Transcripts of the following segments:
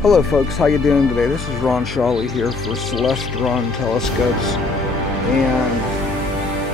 Hello folks, how you doing today? This is Ron Shawley here for Celestron Telescopes and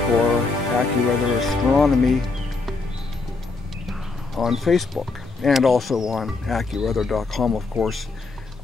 for AccuWeather Astronomy on Facebook and also on AccuWeather.com of course.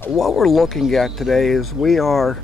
What we're looking at today is we are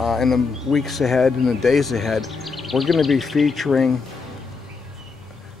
uh, in the weeks ahead, in the days ahead, we're going to be featuring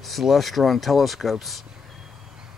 Celestron telescopes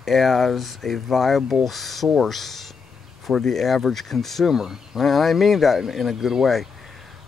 as a viable source for the average consumer. And I mean that in, a good way.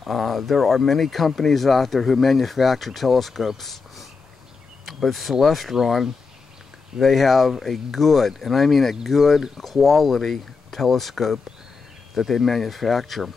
Uh, there are many companies out there who manufacture telescopes, but Celestron, they have a good, and I mean a good quality telescope that they manufacture.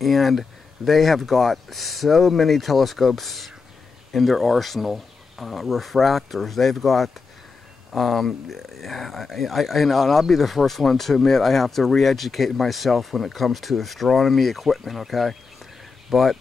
And they have got so many telescopes in their arsenal, uh, refractors. They've got um, I, I, and I'll be the first one to admit I have to re-educate myself when it comes to astronomy equipment, okay? But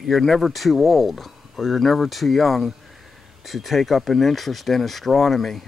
you're never too old or you're never too young to take up an interest in astronomy,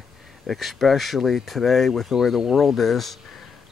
especially today with the way the world is,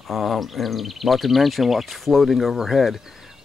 um, and not to mention what's floating overhead.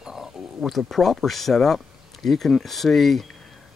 Uh, with the proper setup, you can see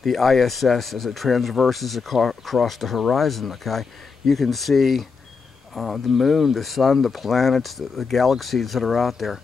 the ISS as it transverses across the horizon, okay? you can see uh, the moon, the sun, the planets, the, the, galaxies that are out there.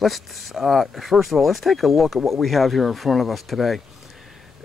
Let's, uh, first of all, let's take a look at what we have here in front of us today.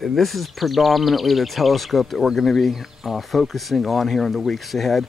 And this is predominantly the telescope that we're going to be uh, focusing on here in the weeks ahead.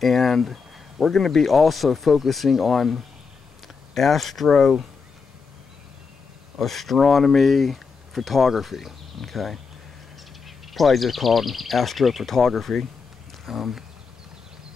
And we're going to be also focusing on astro, astronomy, photography. Okay. Probably just called astrophotography. Um,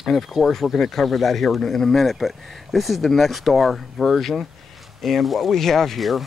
and of course we're going to cover that here in a minute but this is the Nexstar version. And what we have here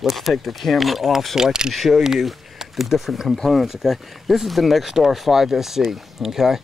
let's take the camera off so I can show you the different components okay? This is the Nexstar 5SE okay?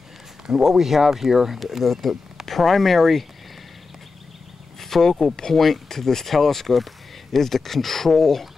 And what we have here the, the, the primary focal point to this telescope is the control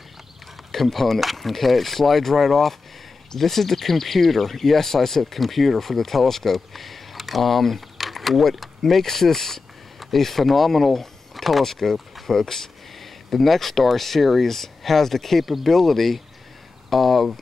component okay? It slides right off this is the computer yes I said computer for the telescope um, what makes this a phenomenal telescope, folks, the Nexstar series has the capability of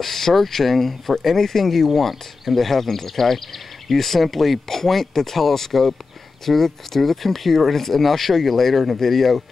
searching for anything you want in the heavens, okay? You simply point the telescope through the, through the computer, and, and I'll show you later in a video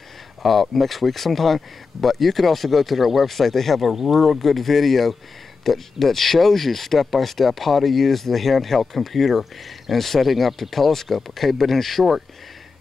uh, next week sometime, but you can also go to their website. They have a real good video that, that shows you step by step how to use the handheld computer and setting up the telescope. Okay, but in short,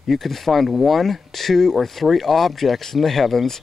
you can find one, two, or three objects in the heavens.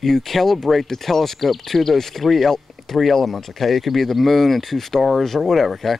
You calibrate the telescope to those three el three elements. Okay, it could be the moon and two stars or whatever. Okay,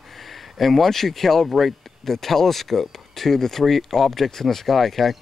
and once you calibrate the telescope to the three objects in the sky, okay,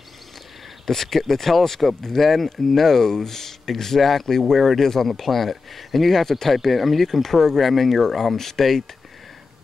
the, the telescope then knows exactly where it is on the planet. And you have to type in, I mean, you can program in your um, state,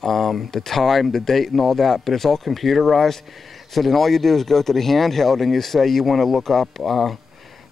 um, the time, the date, and all that, but it's all computerized. So then all you do is go to the handheld and you say you want to look up uh,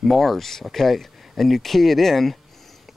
Mars, okay? And you key it in,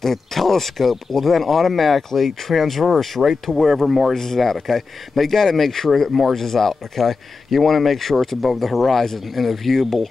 the telescope will then automatically transverse right to wherever Mars is at, okay? Now you got to make sure that Mars is out, okay? You want to make sure it's above the horizon in a viewable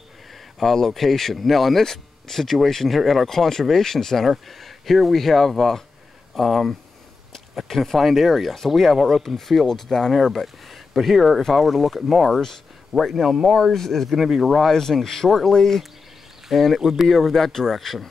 uh, location. Now in this situation here at our conservation center, here we have uh, um, a confined area. So we have our open fields down there, but, but here, if I were to look at Mars, right now Mars is going to be rising shortly, and it would be over that direction.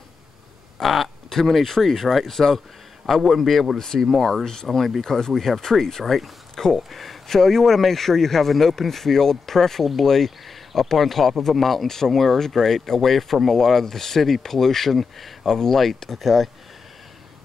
Ah, too many trees, right? So I wouldn't be able to see Mars only because we have trees, right? Cool. So you want to make sure you have an open field, preferably up on top of a mountain somewhere is great, away from a lot of the city pollution of light, okay?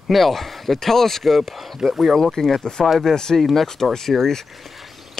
Now, the telescope that we are looking at, the 5SE Nexstar series,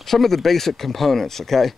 some of the basic components, okay?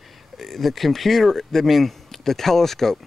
The computer, I mean, the telescope,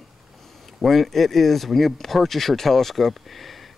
when it is, when you purchase your telescope,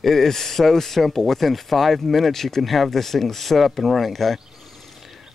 it is so simple. Within five minutes, you can have this thing set up and running, okay?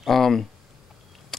Um,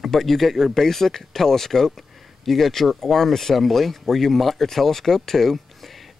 but you get your basic telescope, you get your arm assembly where you mount your telescope to.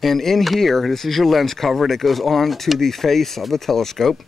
And in here, this is your lens cover that goes on to the face of the telescope.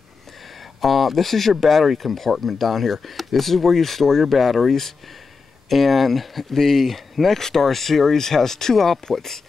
Uh, this is your battery compartment down here. This is where you store your batteries. And the Nexstar series has two outputs.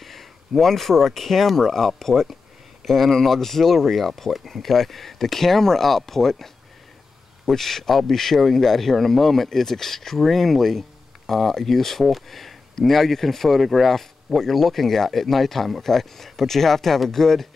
One for a camera output and an auxiliary output, okay? The camera output, which I'll be showing that here in a moment, is extremely uh, useful. Now you can photograph what you're looking at at nighttime, okay? But you have to have a good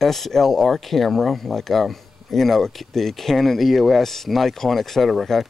SLR camera, like, um, you know, the Canon EOS, Nikon, etc., okay?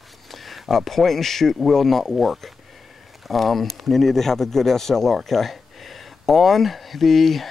Uh, point and shoot will not work. Um, you need to have a good SLR, okay? On the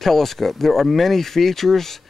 telescope, there are many features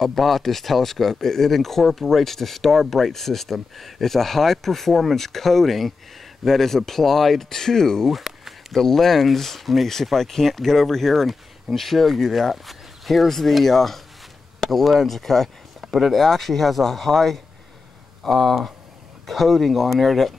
about this telescope. It, it incorporates the Starbright system. It's a high performance coating that is applied to the lens. Let me see if I can't get over here and, and show you that. Here's the, uh, the lens, okay? But it actually has a high uh, coating on there that,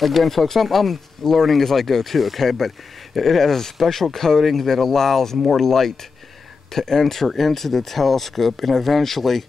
again, folks, I'm, I'm learning as I go too, okay? But it has a special coating that allows more light to enter into the telescope and eventually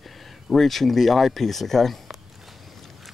reaching the eyepiece, okay?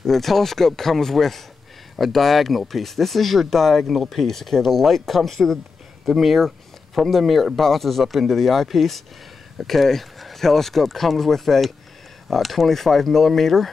The telescope comes with a diagonal piece. This is your diagonal piece, okay? The light comes through the, the mirror. From the mirror, it bounces up into the eyepiece, okay? Telescope comes with a uh, 25 millimeter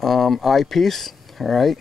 um, eyepiece, all right?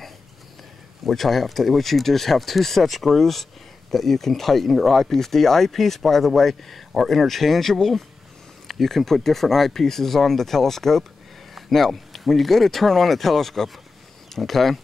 Which I have to, which you just have two set screws that you can tighten your eyepiece. The eyepiece, by the way, are interchangeable. You can put different eyepieces on the telescope. Now, when you go to turn on the telescope, okay,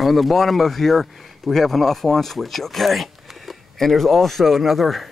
on the bottom of here, we have an off-on switch, okay? And there's also another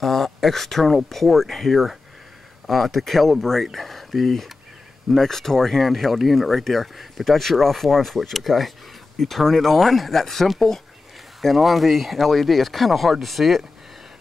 uh, external port here uh, to calibrate the Nexstar handheld unit right there. But that's your off-on switch, okay? You turn it on, that's simple. And on the LED, it's kind of hard to see it,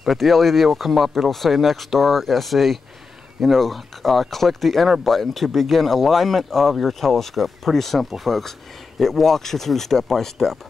but the LED will come up, it'll say next Nexstar SE, you know, uh, click the enter button to begin alignment of your telescope. Pretty simple, folks. It walks you through step by step.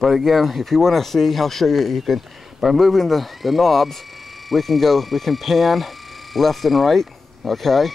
But again, if you want to see, I'll show you, you can, by moving the, the knobs, we can go, we can pan left and right, okay?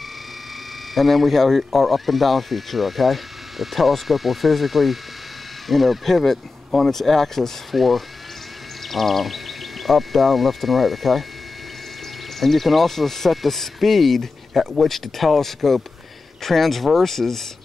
And then we have our up and down feature, okay? The telescope will physically, you know, pivot on its axis for uh, up, down, left, and right, okay? And you can also set the speed at which the telescope transverses.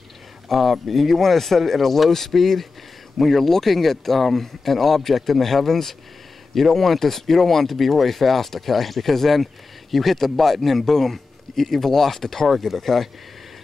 Uh, you want to set it at a low speed. When you're looking at um, an object in the heavens, you don't want it to you don't want it to be really fast, okay? Because then you hit the button and boom, you've lost the target, okay?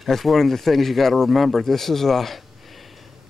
That's one of the things you got to remember. This is a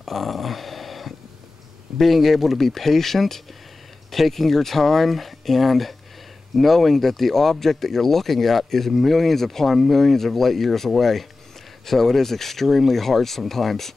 uh, being able to be patient, taking your time, and knowing that the object that you're looking at is millions upon millions of light years away. So it is extremely hard sometimes.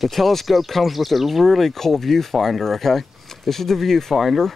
The telescope comes with a really cool viewfinder, okay? This is the viewfinder,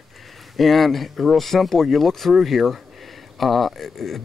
and real simple, you look through here, uh,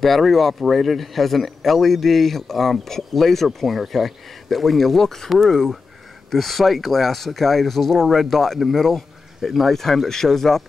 battery operated, has an LED um, laser pointer, okay? That when you look through, this sight glass, okay, there's a little red dot in the middle at nighttime that shows up.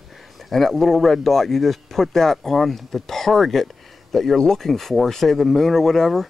And that little red dot, you just put that on the target that you're looking for, say the moon or whatever,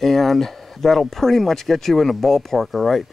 and that'll pretty much get you in the ballpark, all right?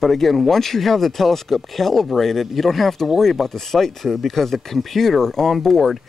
But again, once you have the telescope calibrated, you don't have to worry about the sight tube because the computer on board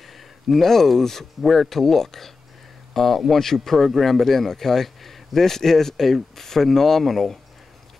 knows where to look uh, once you program it in, okay? This is a phenomenal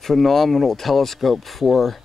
phenomenal telescope for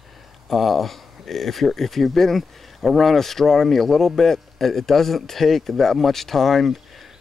uh, if you're if you've been around astronomy a little bit it doesn't take that much time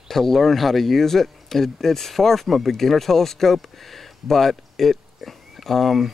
to learn how to use it, it it's far from a beginner telescope but it um,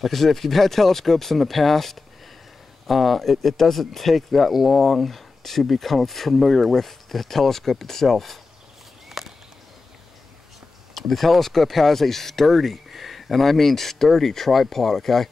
like I said if you've had telescopes in the past uh, it, it doesn't take that long to become familiar with the telescope itself. The telescope has a sturdy and I mean sturdy tripod, okay?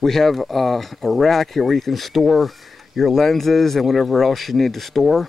We have uh, a rack here where you can store your lenses and whatever else you need to store.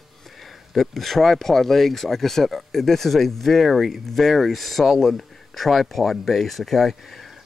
The, the, tripod legs, like I said, this is a very, very solid tripod base, okay?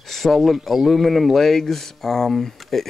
Solid aluminum legs. Um, it,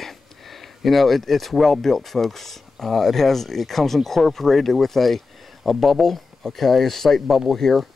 you know, it, it's well built, folks. Uh, it has, it comes incorporated with a, a bubble, okay, a sight bubble here,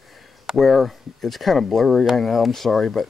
where it's kind of blurry, I know, I'm sorry, but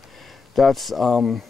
that's um,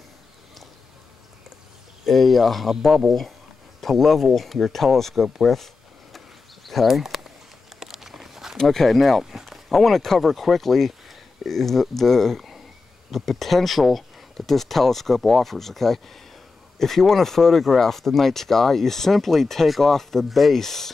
a, uh, a bubble to level your telescope with. Okay. Okay, now I want to cover quickly the, the, the potential that this telescope offers, okay? If you want to photograph the night sky, you simply take off the base.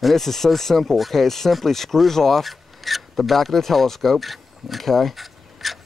And this is so simple, okay? It simply screws off the back of the telescope, okay?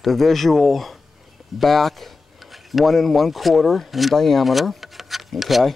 The visual back, one and one quarter in diameter, okay?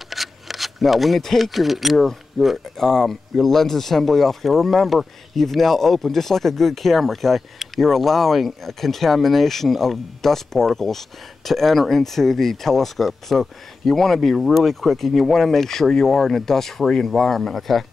Now, when you take your your your um, your lens assembly off here, remember you've now opened just like a good camera. Okay, you're allowing a contamination of dust particles to enter into the telescope. So you want to be really quick, and you want to make sure you are in a dust-free environment. Okay.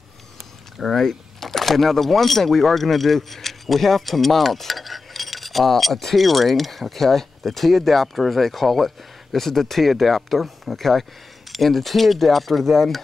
All right. Okay. Now the one thing we are going to do, we have to mount uh, a T-ring. Okay, the T adapter as they call it. This is the T adapter. Okay and the T-adapter then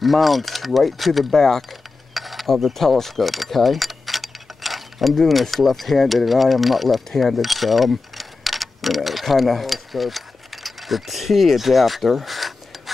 mounts right to the back of the telescope, okay? I'm doing this left-handed and I am not left-handed, so I'm, you know, kind of the T-adapter,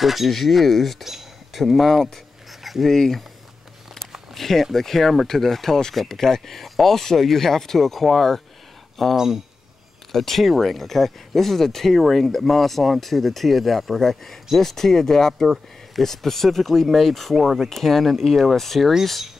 which is used to mount the the camera to the telescope, okay? Also, you have to acquire um, a T-ring, okay? This is a T-ring that mounts onto the T-adapter, okay? This T-adapter is specifically made for the Canon EOS series,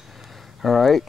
all right?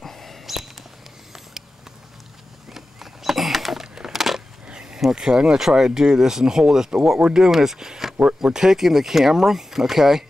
Okay, I'm to try to do this and hold this, but what we're doing is we're, we're taking the camera, okay,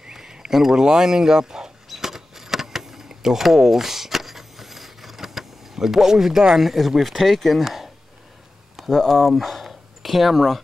and we're lining up the holes. Like what we've done is we've taken the um, camera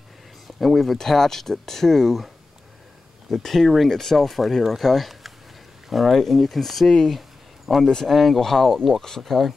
and we've attached it to the T-ring itself right here, okay? All right, and you can see on this angle how it looks, okay?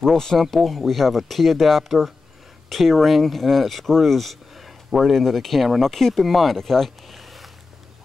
Real simple, we have a T-adapter, T-ring, and then it screws right into the camera. Now keep in mind, okay,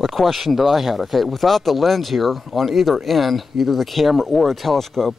a question that I had, okay, without the lens here on either end, either the camera or a telescope,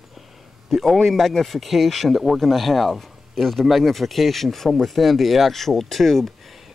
the only magnification that we're gonna have is the magnification from within the actual tube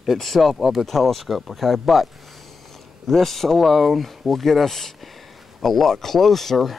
itself of the telescope, okay? But this alone will get us a lot closer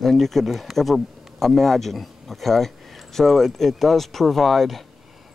than you could ever imagine, okay? So it, it does provide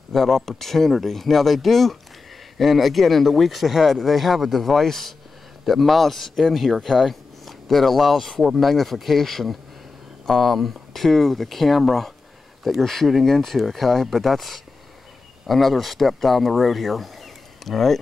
that opportunity. Now they do, and again, in the weeks ahead, they have a device that mounts in here, okay, that allows for magnification um, to the camera that you're shooting into, okay? But that's another step down the road here, all right?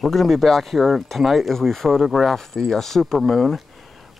We're going to be back here tonight as we photograph the uh, super moon.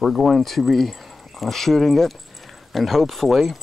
We're going to be uh, shooting it, and hopefully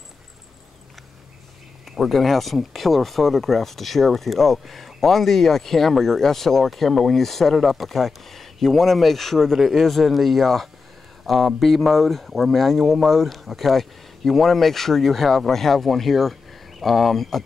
we're going to have some killer photographs to share with you. Oh, on the uh, camera, your SLR camera, when you set it up, okay, you want to make sure that it is in the uh, uh, B mode or manual mode, okay? You want to make sure you have, I have one here, um, a,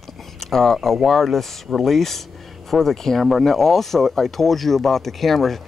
uh, a, wireless release for the camera. Now also, I told you about the camera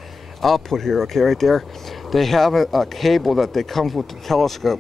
output here, okay, right there. They have a, a cable that they comes with the telescope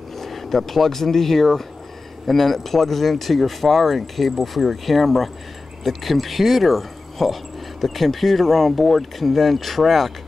that plugs into here and then it plugs into your firing cable for your camera. The computer, the computer on board can then track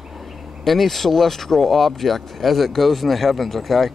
any celestial object as it goes in the heavens, okay?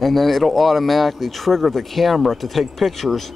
And then it'll automatically trigger the camera to take pictures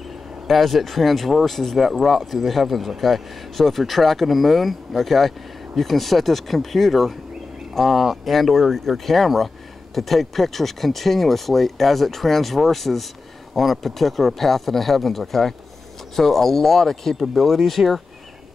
as it transverses that route through the heavens okay? So if you're tracking the moon okay you can set this computer uh, and or your camera to take pictures continuously as it transverses on a particular path in the heavens okay? So a lot of capabilities here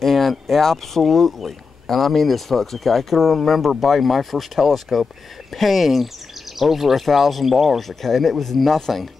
and absolutely and I mean this folks okay? I can remember buying my first telescope paying over a thousand dollars okay? And it was nothing.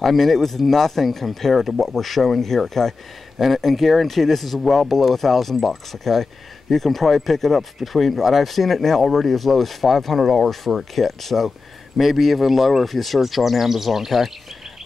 I mean it was nothing compared to what we're showing here okay? And, and guarantee this is well below a thousand bucks okay? You can probably pick it up between and I've seen it now already as low as $500 for a kit so maybe even lower if you search on Amazon okay?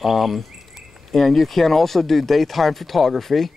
Um, and you can also do daytime photography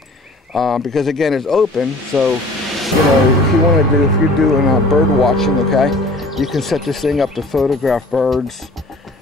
um, because again it's open so you know if you want to do if you're doing uh, bird watching okay you can set this thing up to photograph birds.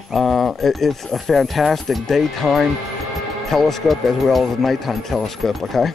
Uh, it, it's a fantastic daytime telescope as well as a nighttime telescope, okay?